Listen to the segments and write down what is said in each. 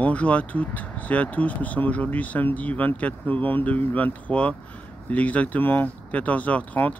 Bonjour à toutes et à tous, nous sommes aujourd'hui samedi 24 novembre 2023, il est exactement 14h30.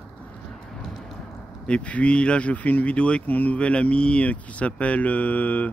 Et puis là je fais une vidéo avec mon nouvel ami euh, qui s'appelle euh,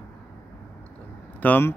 Tom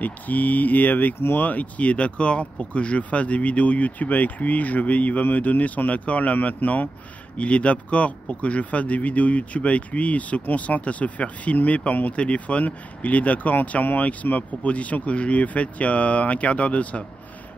et qui est avec moi et qui est d'accord pour que je fasse des vidéos YouTube avec lui. Il va me donner son accord là maintenant. Il est d'accord pour que je fasse des vidéos YouTube avec lui. Il se concentre à se faire filmer par mon téléphone. Il est d'accord entièrement avec ma proposition que je lui ai faite il y a un quart d'heure de ça.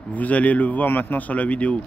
Vous allez le voir maintenant sur la vidéo.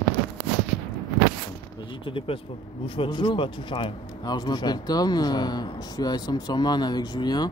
Vas-y, te déplace pas. Bouge pas, Bonjour. touche pas, touche à rien. Alors je m'appelle Tom, euh, je suis à Somme-sur-Marne avec Julien.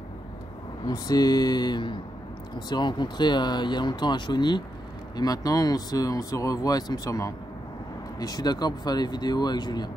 On s'est on s'est rencontrés euh, il y a longtemps à Chauny et maintenant on se, on se revoit à Somme-sur-Marne. Et je suis d'accord pour faire les vidéos avec Julien.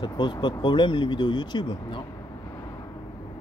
Ça te pose pas de problème les vidéos YouTube Non,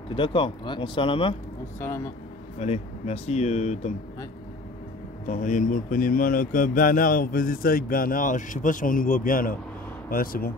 T'es d'accord Ouais. On se serre la main on se serre la main. Allez, merci euh, Tom. Ouais. Attends, il y a une bonne poignée de main là. Comme Bernard, on faisait ça avec Bernard. Je sais pas si on nous voit bien là. Ouais, c'est bon.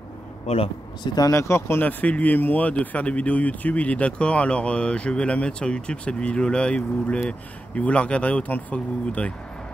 Voilà. C'était un accord qu'on a fait lui et moi de faire des vidéos YouTube. Il est d'accord, alors euh, je vais la mettre sur YouTube cette vidéo là et vous, les, vous la regarderez autant de fois que vous voudrez.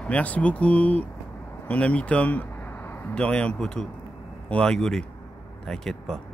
Merci beaucoup, mon ami Tom. De rien, poteau. On va rigoler. T'inquiète pas.